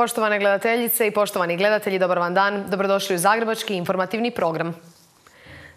Poštovane gledateljice i poštovani gledatelji, dobar vam dan. Dobrodošli u Zagrebački informativni program.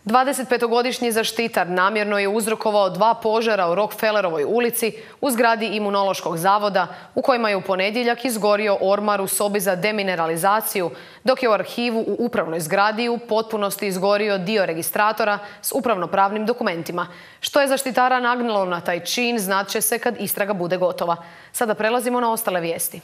25-godišnji zaštitar namjerno je uzrokovao dva požara u Rockefellerovoj ulici u zgradi imunološkog zavoda u kojima je u ponedjeljak izgorio ormar u sobi za demineralizaciju, dok je u arhivu u upravnoj zgradi u potpunosti izgorio dio registratora s upravnopravnim dokumentima. Što je zaštitara nagnalo na taj čin, znat će se kad istraga bude gotova. Sada prelazimo na ostale vijesti.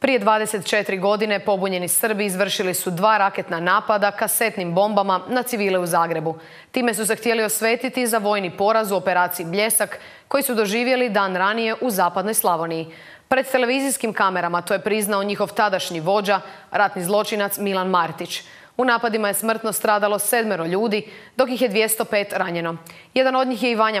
Prije 24 godine pobunjeni Srbi izvršili su dva raketna napada kasetnim bombama na civile u Zagrebu. Time su se htjeli osvetiti za vojni poraz u operaciji Bljesak koji su doživjeli dan ranije u zapadnoj Slavoniji. Pred televizijskim kamerama to je priznao njihov tadašnji vođa, ratni zločinac Milan Martić. U napadima je smrtno stradalo sedmero ljudi, dok ih je 205 ranjeno. Jedan od njih je i Vanja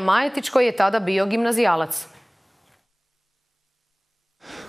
Majetić koji je tada bio gimnazijalac.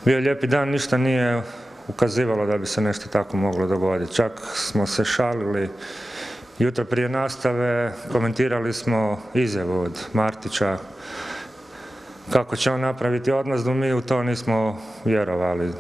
Bio je lijepi dan, ništa nije ukazivalo da bi se nešto tako moglo dogoditi. Čak smo se šalili jutro prije nastave, komentirali smo izjavu od Martića kako će on napraviti odmazdu, mi u to nismo vjerovali.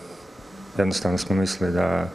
Jednostavno smo mislili da je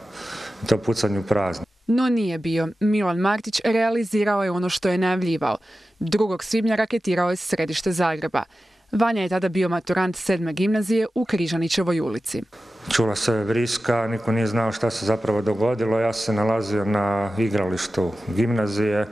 to pucanje u prazno. No nije bio. Milan Martić realizirao je ono što je najavljivao. Drugog svibnja raketirao je središte Zagreba. Vanja je tada bio maturant sedme gimnazije u Križanićevoj ulici. Čula se vriska, niko nije znao šta se zapravo dogodilo. Ja se nalazio na igralištu gimnazije.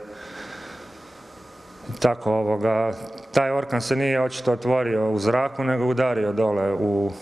Tako ovoga, taj orkan se nije očito otvorio u zraku, nego udario dole u,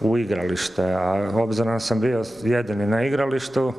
u igralište. A obzirom sam bio jedini na igralištu,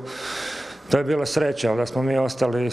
to je bila sreća, ali da smo mi ostali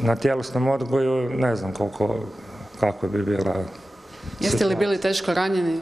na tjelesnom odgoju, ne znam koliko, kako bi bila Jeste li bili teško ranjeni?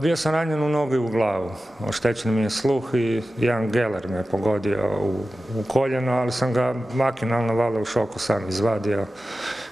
bio sam ranjen u nogu i u glavu. Oštećen mi je sluh i jedan geler me pogodio u, u koljeno, ali sam ga makinalno valjda u šoku sam izvadio.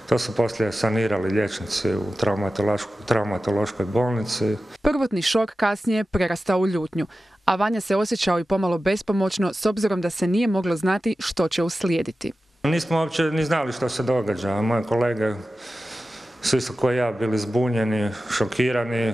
To su poslije sanirali liječnici u traumatološkoj bolnici. Prvotni šok kasnije prerastao u ljutnju, a Vanja se osjećao i pomalo bespomoćno s obzirom da se nije moglo znati što će uslijediti. Nismo uopće ni znali što se događa. Moje kolege svi su koji ja bili zbunjeni, šokirani.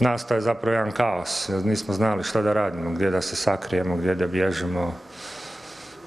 Nastao je zapravo jedan kaos, jer nismo znali što da radimo, gdje da se sakrijemo, gdje da bježimo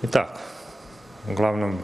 i tako. Uglavnom,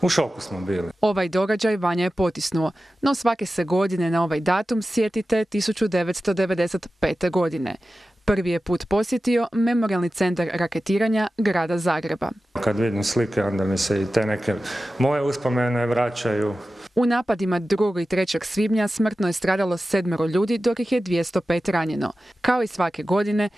u šoku smo bili. Ovaj događaj Vanja je potisnuo, no svake se godine na ovaj datum sjetite 1995. godine. Prvi je put posjetio Memorialni centar raketiranja grada Zagreba. Kad vidim slike, onda mi se i te neke moje uspomene vraćaju. U napadima 2. i 3. svibnja smrtno je stradalo sedmero ljudi, dok ih je 205 ranjeno. Kao i svake godine,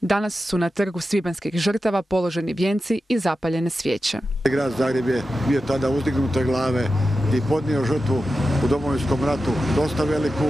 danas su na trgu svibanskih žrtava položeni vijenci i zapaljene svijeće. Grad Zagreb je bio tada uzdignute glave i podnio žrtvu u domovinskom ratu dosta veliku,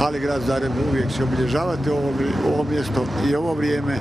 ali grad Zagreb uvijek će obilježavati ovo, ovo mjesto i ovo vrijeme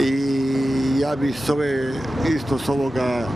i ja bih s ove, isto s ovoga e,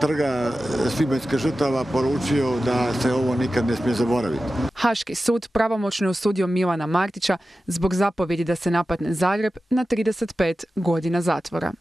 trga Svibanjske žrtava poručio da se ovo nikad ne smije zaboraviti. Haški sud pravomoćno je osudio Milana Martića zbog zapovjedi da se napadne Zagreb na 35 godina zatvora.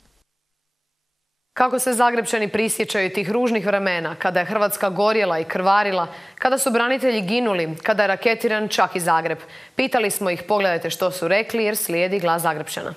Kako se Zagrebčani prisjećaju tih ružnih vremena, kada je Hrvatska gorjela i krvarila, kada su branitelji ginuli, kada je raketiran čak i Zagreb. Pitali smo ih, pogledajte što su rekli jer slijedi glas Zagrebčana.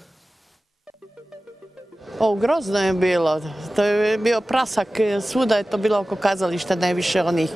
O, grozno je bilo. To je bio prasak, svuda je to bilo oko kazališta najviše onih,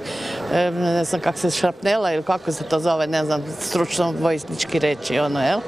ne znam kako se šrapnela ili kako se to zove, ne znam, stručno vojsnički reći, ono, jel?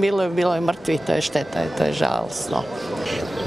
Bilo je, bilo je mrtvi, to je šteta, to je žalosno.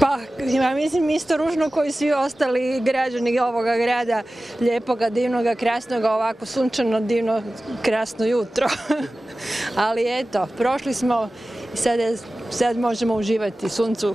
Pa, ja mislim isto ružno koji svi ostali građani ovoga grada, lijepoga, divnoga, krasnoga, ovako sunčano, divno, krasno jutro. Ali eto, prošli smo i sad, sad možemo uživati suncu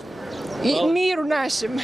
i miru našem.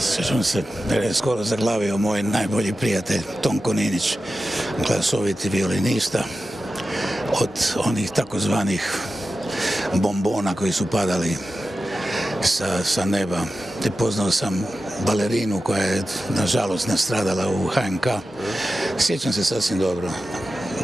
Sjećam se da je skoro zaglavio moj najbolji prijatelj Tonko Ninić, glasoviti violinista od onih takozvanih bombona koji su padali sa, sa neba. Te poznao sam balerinu koja je nažalost nastradala u HNK. Sjećam se sasvim dobro.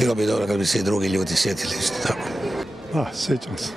Bilo bi dobro kad bi se i drugi ljudi sjetili isto tako. Da, sjećam se.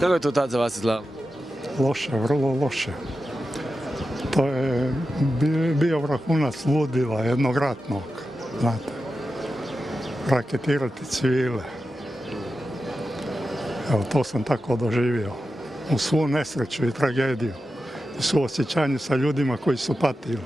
Kako je to tad za vas izgledalo? Loše, vrlo loše. To je bio vrhunac ludila jednog ratnog, znate. raketirati civile. Evo, to sam tako doživio. U svu nesreću i tragediju. I suosjećanje sa ljudima koji su patili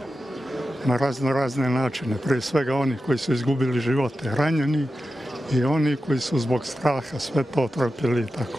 na razno razne načine. Prije svega oni koji su izgubili živote, ranjeni i oni koji su zbog straha sve to trpili tako.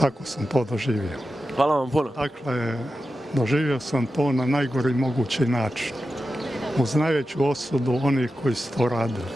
Tako sam to doživio. Hvala vam puno. Dakle, doživio sam to na najgori mogući način. Uz najveću osudu onih koji su to radili.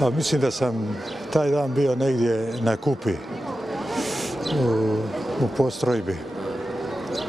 A mislim da sam taj dan bio negdje na kupi u, u postrojbi.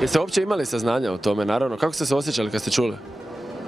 Jeste uopće imali saznanja o tome, naravno? Kako ste se osjećali kad ste čuli?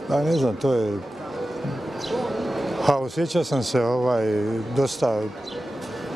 A ne znam, to je... A osjećao sam se ovaj, dosta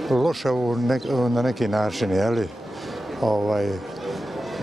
loše u nek- na neki način, jeli? Ovaj,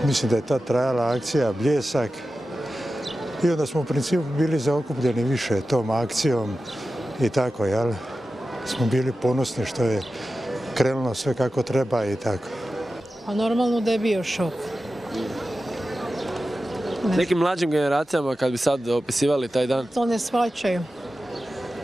mislim da je ta trajala akcija Bljesak i onda smo u principu bili zaokupljeni više tom akcijom i tako, jel? Smo bili ponosni što je krenulo sve kako treba i tako. A normalno da je bio šok. Nekim mlađim generacijama kad bi sad opisivali taj dan, To ne shvaćaju.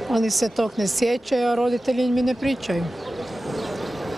Oni se tog ne sjećaju, a roditelji mi ne pričaju.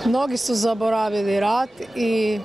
Mnogi su zaboravili rat i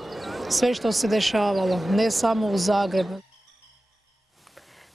sve što se dešavalo, ne samo u Zagrebu.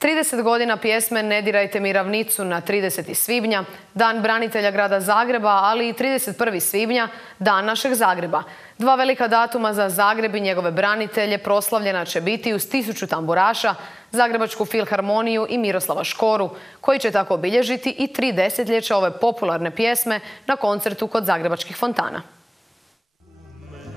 30 godina pjesme Ne dirajte mi ravnicu na 30. svibnja, dan branitelja grada Zagreba, ali i 31. svibnja, dan našeg Zagreba. Dva velika datuma za Zagreb i njegove branitelje proslavljena će biti uz tisuću tamburaša, Zagrebačku filharmoniju i Miroslava Škoru, koji će tako obilježiti i tri desetljeća ove popularne pjesme na koncertu kod Zagrebačkih fontana.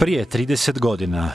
Prije 30 godina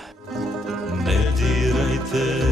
Ne dirajte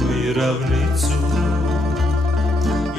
mi ravnicu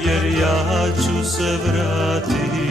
Jer ja ću se vratiti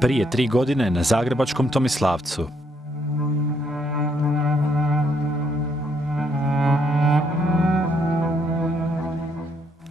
prije tri godine na Zagrebačkom Tomislavcu.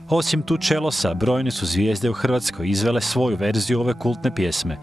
Osim tu čelosa, brojne su zvijezde u Hrvatskoj izvele svoju verziju ove kultne pjesme,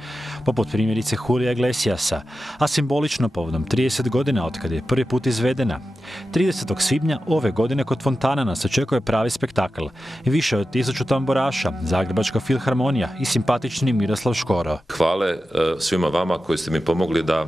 poput primjerice Julija Iglesiasa, a simbolično povodom 30 godina od kada je prvi put izvedena. 30. svibnja ove godine kod Fontana nas očekuje pravi spektakl. Više od tisuću tamboraša, Zagrebačka filharmonija i simpatični Miroslav Škoro. Hvale e, svima vama koji ste mi pomogli da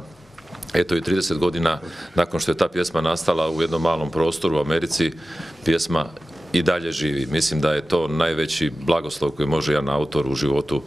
eto i 30 godina nakon što je ta pjesma nastala u jednom malom prostoru u Americi, pjesma i dalje živi. Mislim da je to najveći blagoslov koji može jedan autor u životu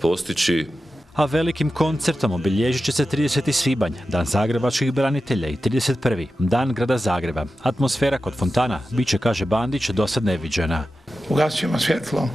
postići. A velikim koncertom obilježit će se 30. svibanj, dan zagrebačkih branitelja i 31. dan grada Zagreba. Atmosfera kod fontana bit će, kaže Bandić, dosad neviđena. Ugasit ćemo svjetlo,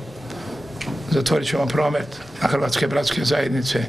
zatvorit ćemo promet na Hrvatske bratske zajednice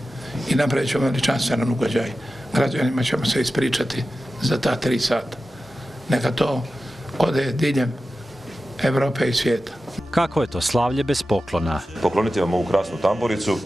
i napravit ćemo veličanstvenan ugođaj. Građanima ćemo se ispričati za ta tri sata. Neka to ode diljem Evrope i svijeta. Kako je to slavlje bez poklona? Pokloniti vam ovu krasnu tamburicu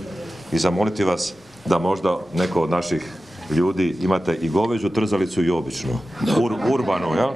i zamoliti vas da možda neko od naših ljudi imate i goveđu trzalicu i običnu. Ur, urbanu, jel?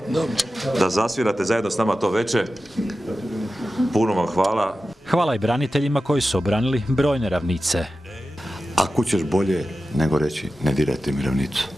Da zasvirate zajedno s nama to veče. Puno vam hvala. Hvala i braniteljima koji su obranili brojne ravnice. A kućeš bolje nego reći ne dirajte mi ravnicu.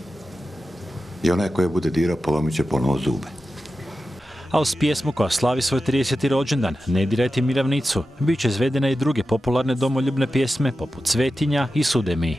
I onaj koji bude dirao polomit će ponovo zube. A uz pjesmu koja slavi svoj 30. rođendan, Ne dirajte mi ravnicu, bit će izvedene i druge popularne domoljubne pjesme poput Svetinja i Sude mi.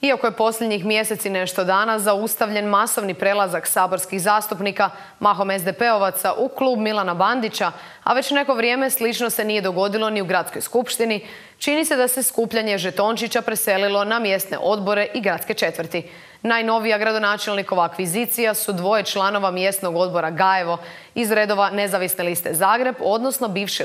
Iako je posljednjih mjeseci nešto dana zaustavljen masovni prelazak saborskih zastupnika, mahom SDP-ovaca, u klub Milana Bandića, a već neko vrijeme slično se nije dogodilo ni u gradskoj skupštini, čini se da se skupljanje žetončića preselilo na mjesne odbore i gradske četvrti. Najnovija gradonačelnikova akvizicija su dvoje članova mjesnog odbora Gajevo iz redova nezavisne liste Zagreb, odnosno bivše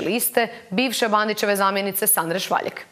liste, bivše Bandićeve zamjenice Sandre Švaljek.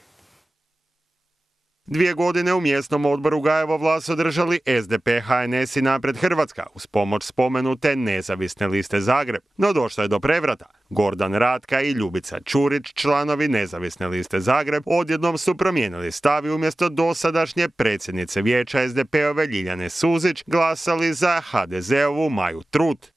Dvije godine u mjesnom odboru Gajevo vlast održali SDP, HNS i Napred Hrvatska uz pomoć spomenute nezavisne liste Zagreb. No došlo je do prevrata. Gordan Ratka i Ljubica Čurić, članovi nezavisne liste Zagreb, odjednom su promijenili stav i umjesto dosadašnje predsjednice vijeća SDP-ove Ljiljane Suzić glasali za HDZ-ovu Maju Trut.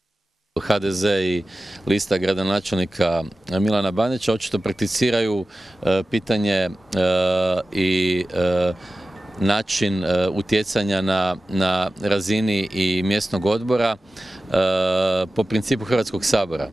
HDZ i lista gradonačelnika Milana Bandića očito prakticiraju e, pitanje e, i e, način utjecanja na, na razini i mjesnog odbora po principu Hrvatskog sabora.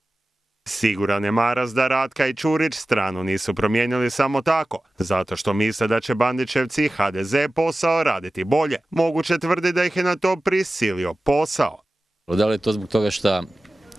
Siguran je Maras da Ratka i Čurić stranu nisu promijenili samo tako, zato što misle da će Bandićevci i HDZ posao raditi bolje. Moguće tvrdi da ih je na to prisilio posao. Da li je to zbog toga što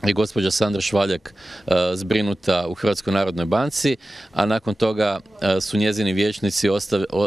i gospođa Sandra Švaljak e, zbrinuta u Hrvatskoj narodnoj banci, a nakon toga e, su njezini vijećnici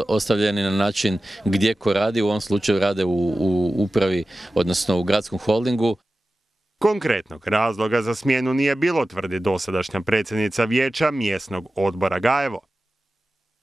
ostavljeni na način gdje ko radi, u ovom slučaju rade u upravi, odnosno u gradskom holdingu. Konkretnog razloga za smjenu nije bilo, tvrdi dosadašnja predsjednica vijeća mjesnog odbora Gajevo.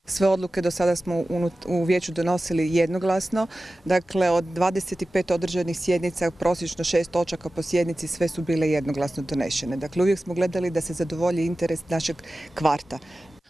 Sve odluke do sada smo u vijeću donosili jednoglasno, dakle od 25 održanih sjednica, prosječno šest točaka po sjednici, sve su bile jednoglasno donešene. Dakle, uvijek smo gledali da se zadovolji interes našeg kvarta.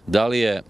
Da li je e,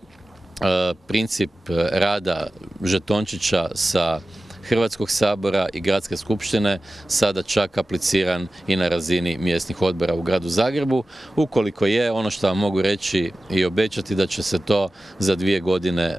princip rada žetončića sa Hrvatskog sabora i Gradske skupštine sada čak apliciran i na razini mjesnih odbora u gradu Zagrebu. Ukoliko je, ono što vam mogu reći i obećati da će se to za dvije godine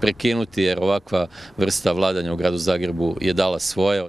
prekinuti jer ovakva vrsta vladanja u gradu Zagrebu je dala svoje.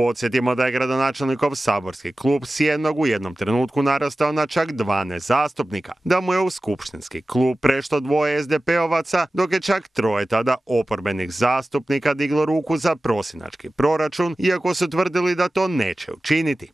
Podsjetimo da je gradonačelnikov saborski klub s jednog u jednom trenutku narastao na čak 12 zastupnika, da mu je u skupštinski klub prešto dvoje SDP-ovaca, dok je čak troje tada oporbenih zastupnika diglo ruku za prosinački proračun, iako su tvrdili da to neće učiniti.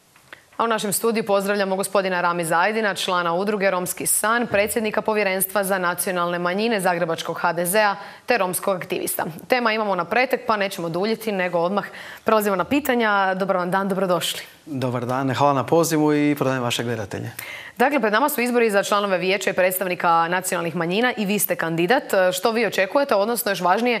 A u našem studiju pozdravljamo gospodina Rami Zajdina, člana udruge Romski san, predsjednika povjerenstva za nacionalne manjine Zagrebačkog HDZ-a te romskog aktivista. Tema imamo na pretek pa nećemo duljiti nego odmah prelazimo na pitanja. Dobar vam dan, dobrodošli. Dobar dan, hvala na pozivu i prodajem vaše gledatelje. Dakle, pred nama su izbori za članove vijeća i predstavnika nacionalnih manjina i vi ste kandidat. Što vi očekujete, odnosno još važnije,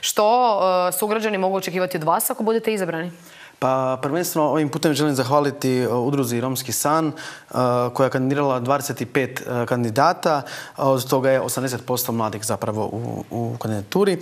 što e, sugrađani mogu očekivati od vas ako budete izabrani? Pa prvenstveno ovim putem želim zahvaliti e, udruzi Romski san e, koja je kandidirala 25 e, kandidata, od toga je 80% mladih zapravo u, u kandidaturi,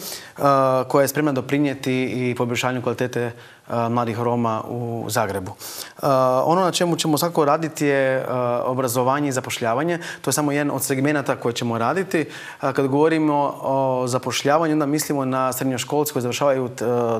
koja je spremna doprinijeti i poboljšanju kvalitete mladih Roma u Zagrebu. Ono na čemu ćemo svakako raditi je obrazovanje i zapošljavanje. To je samo jedan od segmenata koje ćemo raditi. Kad govorimo o zapošljavanju, onda mislimo na srednjoškolci koji završavaju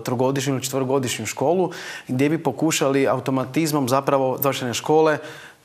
trogodišnju ili četvrgodišnju školu, gdje bi pokušali automatizmom zapravo završene škole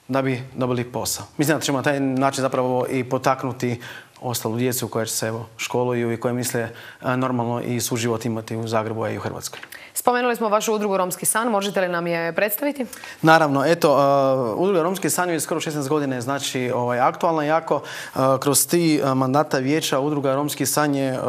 da bi dobili posao. Mislim da ćemo na taj način zapravo i potaknuti ostalu djecu koja se evo, školuju i koje misle normalno i suživot imati u Zagrebu, i u Hrvatskoj. Spomenuli smo vašu udrugu Romski san, možete li nam je predstaviti? Naravno, eto, uh, udruga Romski san je skoro 16 godina znači ovaj, aktualna jako. Uh, kroz ti uh, mandata vijeća udruga Romski san je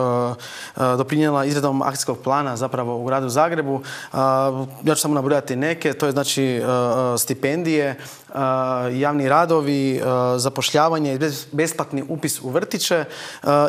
doprinijela izradom akcijskog plana zapravo u gradu Zagrebu. Ja ću samo nabrojati neke, to je znači stipendije, javni radovi, zapošljavanje, besplatni upis u vrtiće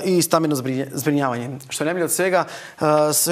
i stambeno zbrinjavanje. Što je najbolje od svega,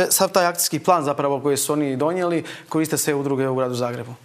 sav taj akcijski plan zapravo koji su oni donijeli, koriste sve udruge u gradu Zagrebu.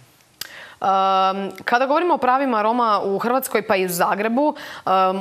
kada govorimo o pravima Roma u Hrvatskoj pa i u Zagrebu,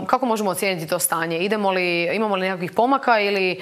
kako možemo ocijeniti to stanje? Idemo li, imamo li nekakvih pomaka ili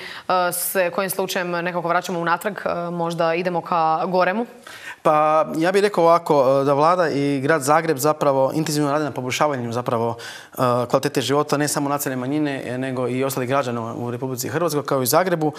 se kojim slučajem nekako vraćamo unatrag, možda idemo ka goremu? Pa ja bih rekao ovako, da vlada i grad Zagreb zapravo intenzivno rade na poboljšavanju zapravo kvalitete života ne samo nacionalne manjine, nego i ostalih građana u Republici Hrvatskoj kao i u Zagrebu.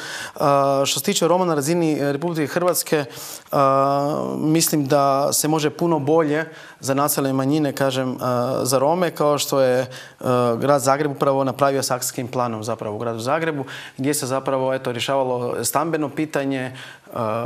Što se tiče Roma na razini Republike Hrvatske, mislim da se može puno bolje za nacionalne manjine, kažem, za Rome, kao što je grad Zagreb upravo napravio s akcijskim planom zapravo u gradu Zagrebu, gdje se zapravo eto, rješavalo stambeno pitanje,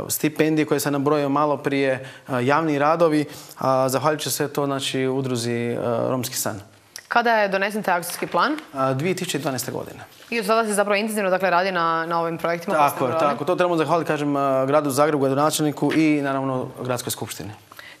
stipendije koje sam nabrojio malo prije, javni radovi, a zahvaljujući se to znači udruzi Romski san. Kada je donesen taj akcijski plan? 2012. godine. I od sada se zapravo intenzivno dakle, radi na, na ovim projektima? Tako tako. To trebamo zahvaliti, kažem, gradu Zagrebu, gradonačelniku i naravno gradskoj skupštini.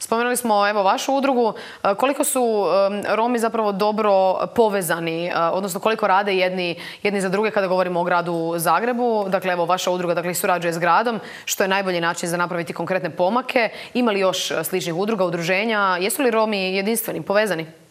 Spomenuli smo evo vašu udrugu. Koliko su Romi zapravo dobro povezani, odnosno koliko rade jedni, jedni za druge kada govorimo o gradu Zagrebu. Dakle, evo vaša udruga dakle, surađuje s gradom, što je najbolji način za napraviti konkretne pomake. Ima li još sličnih udruga, udruženja? Jesu li Romi jedinstveni, povezani?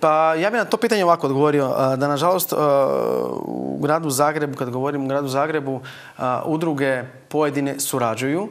Pa ja bih na to pitanje ovako odgovorio, da nažalost u gradu Zagrebu, kad govorim u gradu Zagrebu, udruge pojedine surađuju.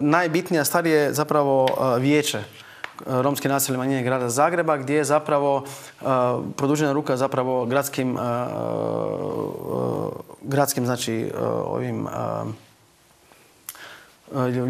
Najbitnija stvar je zapravo vijeće romske nacionalne manjine grada Zagreba gdje je zapravo produžena ruka zapravo gradskim gradskim znači ovim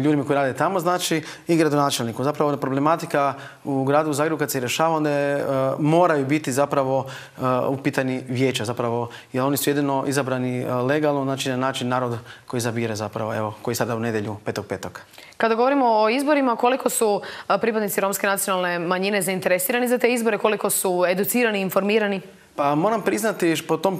ljudima koji rade tamo, znači i gradonačelniku. Zapravo problematika u gradu Zagrebu kad se rješava, onda e, moraju biti zapravo e, upitani vijeća, zapravo, jer oni su jedino izabrani legalno, znači na način narod koji zabire zapravo, evo, koji sada u nedjelju, petog petog. Kada govorimo o izborima, koliko su pripadnici romske nacionalne manjine zainteresirani za te izbore, koliko su educirani, informirani? Pa moram priznati po tom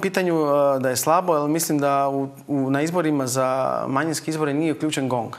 pitanju e, da je slabo, jer mislim da na izborima za manjinske izbore nije uključen gong.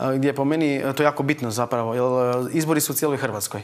E, gdje je po meni e, to jako bitno zapravo, jer izbori su u cijeloj Hrvatskoj.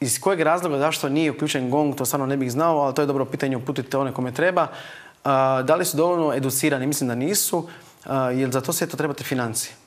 Iz kojeg razloga zašto nije uključen gong, to stvarno ne bih znao, ali to je dobro pitanje, uputite one kome treba. Da li su dovoljno educirani? Mislim da nisu, jer za to sve to trebate financije.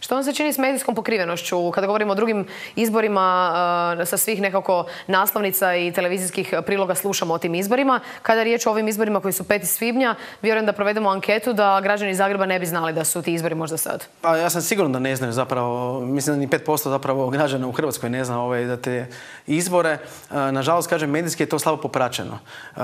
Što vam se čini s medijskom pokrivenošću? Kada govorimo o drugim izborima, eh, sa svih nekako naslovnica i televizijskih priloga slušamo o tim izborima. Kada je riječ o ovim izborima koji su 5. svibnja, vjerujem da provedemo anketu da građani Zagreba ne bi znali da su ti izbori možda sad. Pa ja sam siguran da ne znaju zapravo, mislim da ni 5% zapravo građana u Hrvatskoj ne zna ovaj, da te izbore. Eh, nažalost, kažem, medijski je to slabo popraćeno. Eh,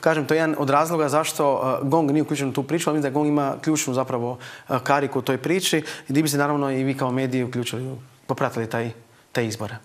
kažem, to je jedan od razloga zašto GONG nije uključen u tu priču, ali mislim da GONG ima ključnu zapravo kariku u toj priči i bi se naravno i vi kao mediji uključili, popratili taj, te izbore.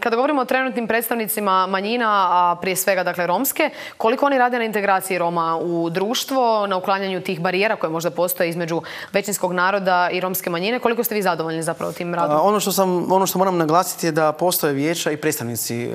Kada govorimo o trenutnim predstavnicima manjina, a prije svega dakle romske, koliko oni rade na integraciji Roma u društvo, na uklanjanju tih barijera koje možda postoje između većinskog naroda i romske manjine, koliko ste vi zadovoljni zapravo tim radom? ono, što sam, ono što moram naglasiti je da postoje vijeća i predstavnici uh,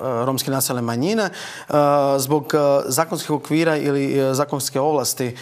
romske nacionalne manjine zbog zakonskih okvira ili zakonske ovlasti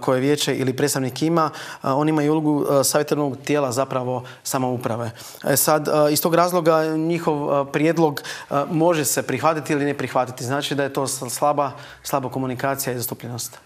koje vijeće ili predstavnik ima, oni imaju ulogu savjetodavnog tijela zapravo samouprave. E sad, iz tog razloga njihov prijedlog može se prihvatiti ili ne prihvatiti. Znači da je to slaba, slaba komunikacija i zastupljenost.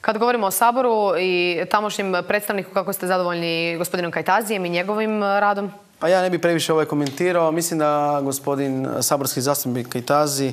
Kad govorimo o Saboru i tamošnjem predstavniku, kako ste zadovoljni gospodinom Kajtazijem i njegovim radom? Pa ja ne bih previše ovaj komentirao. Mislim da gospodin saborski zastupnik Kajtazi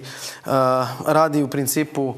radi u principu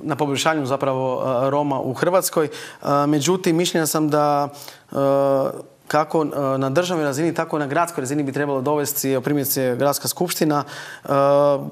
na poboljšanju zapravo Roma u Hrvatskoj. Međutim, mišljenja sam da kako e, na državnoj razini, tako na gradskoj razini bi trebalo dovesti primjerice gradska skupština e,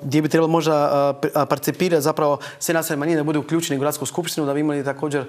gdje bi trebalo možda e, participirati zapravo sve nacionalne manjine da budu uključeni u gradsku skupštinu, da bi imali također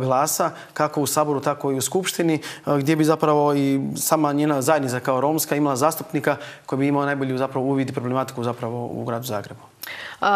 glasa kako u Saboru, tako i u skupštini, gdje bi zapravo i sama njena zajednica kao romska imala zastupnika koji bi imao najbolji zapravo uvid problematiku zapravo u gradu Zagrebu.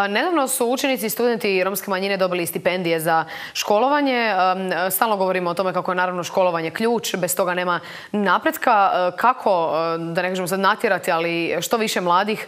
Nedavno su učenici i studenti romske manjine dobili stipendije za školovanje. Stalno govorimo o tome kako je naravno školovanje ključ, bez toga nema napretka. Kako, da ne kažemo sad natjerati, ali što više mladih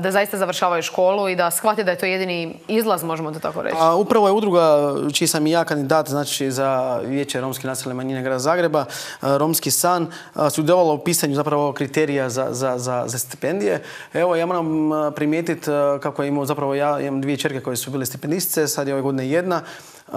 da zaista završavaju školu i da shvate da je to jedini izlaz, možemo to tako reći? A, upravo je udruga, čiji sam i ja kandidat, znači za vijeće romske nacionalne manjine grada Zagreba, Romski san, sudjelovala u pisanju zapravo kriterija za, za, za, za stipendije. Evo, ja moram primijetiti je imao zapravo ja imam dvije čerke koje su bile stipendistice, sad je ove godine jedna. Uh,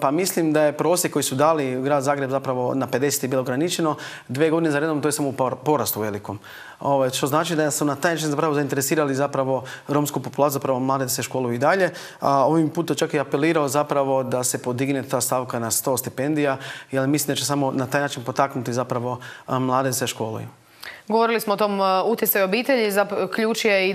pa mislim da je prosjek koji su dali grad Zagreb zapravo na 50 je bilo ograničeno. Dve godine za redom to je samo u porastu velikom. Ovaj, što znači da su na taj način zapravo zainteresirali zapravo romsku populaciju, zapravo mlade da se školuju i dalje. A ovim putem čak i apelirao zapravo da se podigne ta stavka na 100 stipendija, jer mislim da će samo na taj način potaknuti zapravo mlade da se školuju. Govorili smo o tom uh, utjecaju obitelji, za ključ je i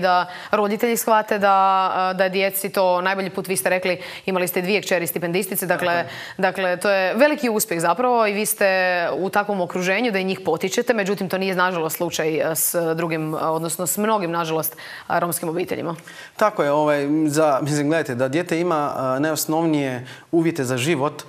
da roditelji shvate da, uh, da djeci to najbolji put, vi ste rekli, imali ste dvije kćeri stipendistice, dakle, dakle to je veliki uspjeh zapravo i vi ste u takvom okruženju da i njih potičete, međutim to nije nažalost slučaj uh, s drugim, odnosno s mnogim nažalost romskim obiteljima. Tako je, ovaj, za, mislim, gledajte, da dijete ima najosnovnije uvjete za život,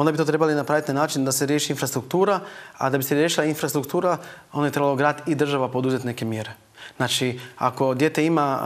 onda bi to trebali napraviti na način da se riješi infrastruktura, a da bi se riješila infrastruktura, onda je trebalo grad i država poduzeti neke mjere. Znači, ako dijete ima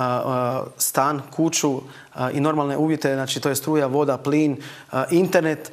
stan, kuću i normalne uvjete, znači to je struja, voda, plin, internet,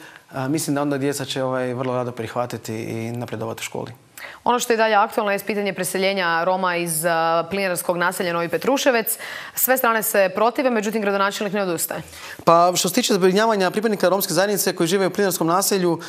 mislim da onda djeca će ovaj, vrlo rado prihvatiti i napredovati u školi. Ono što je dalje aktualno je pitanje preseljenja Roma iz plinarskog naselja Novi Petruševec. Sve strane se protive, međutim gradonačelnik ne odustaje. Pa što se tiče zbrinjavanja pripadnika romske zajednice koji žive u plinarskom naselju,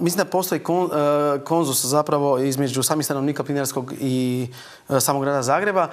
mislim da postoji konzus zapravo između samih stanovnika plinarskog i samog grada Zagreba.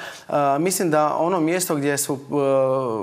mislim da ono mjesto gdje, su,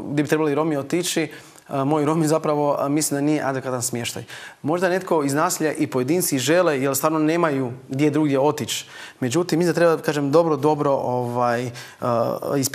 gdje bi trebali Romi otići moj Romi zapravo mislim da nije adekvatan smještaj. Možda netko iz nasilja i pojedinci žele jer stvarno nemaju gdje drugdje otići. Međutim, mislim da treba, kažem, dobro, dobro ovaj,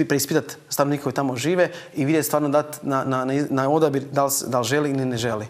preispitati stvarno koji tamo žive i vidjeti stvarno dati na, na, na odabir da li, da li želi ili ne želi.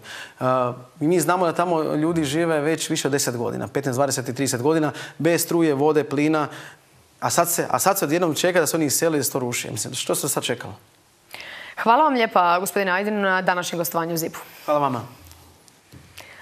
mi znamo da tamo ljudi žive već više od 10 godina, 15, 20 i 30 godina, bez struje, vode, plina, a sad se, a sad se odjednom čeka da se oni iseli i da se to ruši. Mislim, što se sad čekalo? Hvala vam lijepa, gospodine Ajdin, na današnjem gostovanju u ZIP-u. Hvala vama.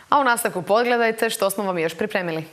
A u nastavku pogledajte što smo vam još pripremili.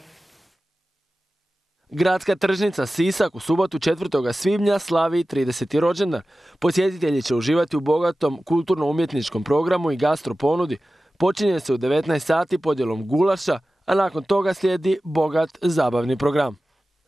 Gradska tržnica Sisak u subotu 4. svibnja slavi 30. rođendan. Posjetitelji će uživati u bogatom kulturno-umjetničkom programu i gastro ponudi. Počinje se u 19 sati podjelom gulaša, a nakon toga slijedi bogat zabavni program.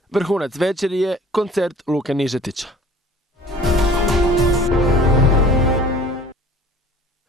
Vrhunac večeri je koncert Luke Nižetića.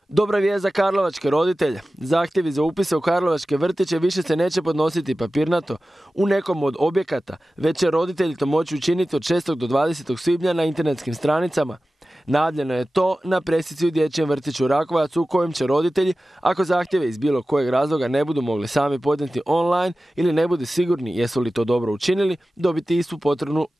Dobra vijest za karlovačke roditelje. Zahtjevi za upise u karlovačke vrtiće više se neće podnositi papirnato u nekom od objekata, već će roditelji to moći učiniti od 6. do 20. svibnja na internetskim stranicama. Nadljeno je to na presici u dječjem vrtiću Rakovac u kojem će roditelji, ako zahtjeve iz bilo kojeg razloga ne budu mogli sami podnijeti online ili ne budu sigurni jesu li to dobro učinili, dobiti istu potrebnu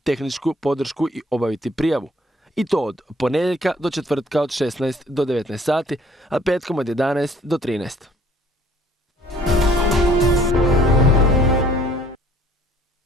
tehničku podršku i obaviti prijavu i to od ponedjeljka do četvrtka od 16 do 19 sati, a petkom od 11 do 13.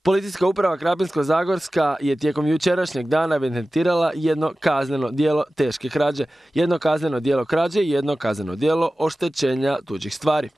Policijska uprava Krapinsko-Zagorska je tijekom jučerašnjeg dana evidentirala jedno kazneno djelo teške krađe, jedno kazneno djelo krađe i jedno kazneno djelo oštećenja tuđih stvari.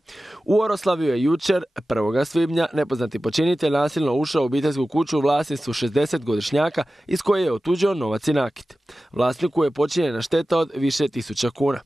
U Oroslaviju je jučer, 1. svibnja, nepoznati počinitelj nasilno ušao u obiteljsku kuću u vlasništvu 60-godišnjaka iz koje je otuđio novac i nakit. Vlasniku je počinjena šteta od više tisuća kuna.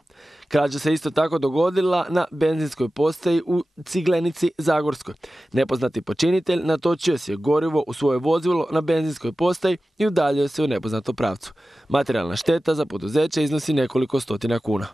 Krađa se isto tako dogodila na benzinskoj postaji u Ciglenici Zagorskoj. Nepoznati počinitelj natočio se gorivo u svoje vozilo na benzinskoj postaji i udaljio se u nepoznatom pravcu. Materijalna šteta za poduzeće iznosi nekoliko stotina kuna.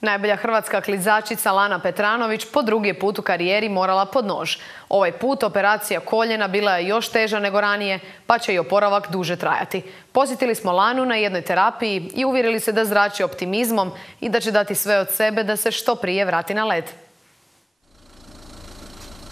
Najbolja hrvatska klizačica Lana Petranović po drugi put u karijeri morala pod nož. Ovaj put operacija koljena bila je još teža nego ranije, pa će i oporavak duže trajati. Posjetili smo Lanu na jednoj terapiji i uvjerili se da zrači optimizmom i da će dati sve od sebe da se što prije vrati na led.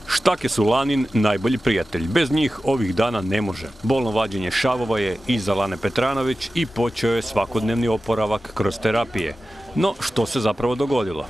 Štake su Lanin najbolji prijatelj. Bez njih ovih dana ne može. Bolno vađenje šavova je iza Lane Petranović i počeo je svakodnevni oporavak kroz terapije. No, što se zapravo dogodilo?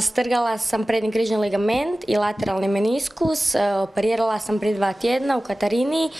Strgala sam prednji križni ligament i lateralni meniskus, e, operirala sam prije dva tjedna u Katarini.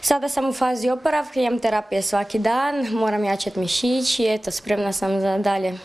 Sada sam u fazi oporavka, imam terapije svaki dan, moram jačati mišić i eto, spremna sam za dalje.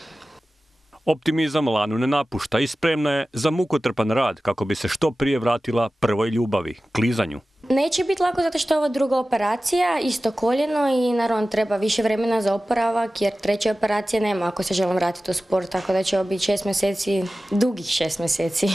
Optimizam Lanu ne napušta i spremna je za mukotrpan rad kako bi se što prije vratila prvoj ljubavi, klizanju. Neće biti lako zato što je ovo druga operacija, isto koljeno i naravno treba više vremena za oporavak jer treće operacije nema ako se želim vratiti u sport, tako da će ovo biti šest mjeseci, dugih šest mjeseci.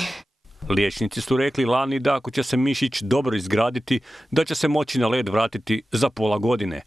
Liječnici su rekli Lani da ako će se mišić dobro izgraditi, da će se moći na led vratiti za pola godine.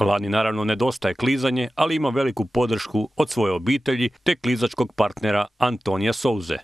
Lani naravno nedostaje klizanje, ali ima veliku podršku od svoje obitelji te klizačkog partnera Antonija Souze.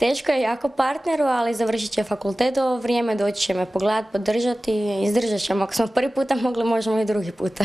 Teško je jako partneru, ali završit će fakultet ovo vrijeme, doći će me pogledat, podržati izdržat ćemo. Ako smo prvi puta mogli, možemo i drugi puta.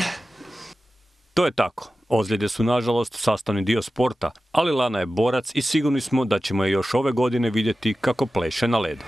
To je tako. Ozljede su nažalost sastavni dio sporta, ali Lana je borac i sigurni smo da ćemo je još ove godine vidjeti kako pleše na ledu.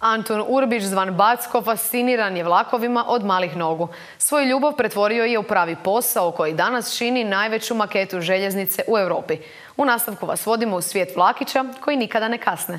Anton Urbić zvan Backo fasciniran je vlakovima od malih nogu. Svoju ljubav pretvorio je u pravi posao koji danas čini najveću maketu željeznice u Europi. U nastavku vas vodimo u svijet vlakića koji nikada ne kasne.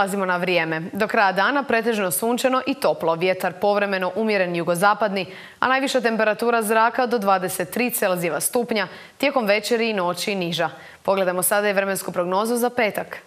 Prelazimo na vrijeme. Do kraja dana pretežno sunčano i toplo, vjetar povremeno umjeren jugozapadni, a najviša temperatura zraka do 23 Celzijeva stupnja, tijekom večeri i noći niža. Pogledamo sada i vremensku prognozu za petak.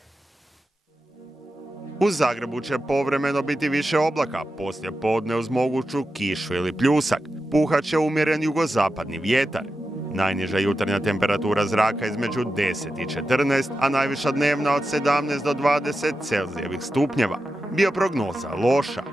U Zagrebu će povremeno biti više oblaka, poslije podne uz moguću kišu ili pljusak. Puhat će umjeren jugozapadni vjetar. Najniža jutarnja temperatura zraka između 10 i 14, a najviša dnevna od 17 do 20 Celzijevih stupnjeva. Bio prognoza loša.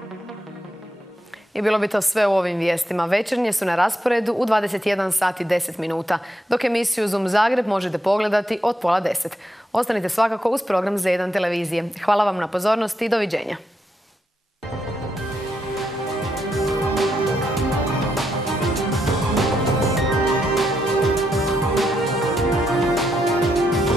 I bilo bi to sve u ovim vijestima. Večernje su na rasporedu u 21 sat i 10 minuta, dok emisiju Zoom Zagreb možete pogledati od pola 10. Ostanite svakako uz program Z1 televizije. Hvala vam na pozornosti i doviđenja.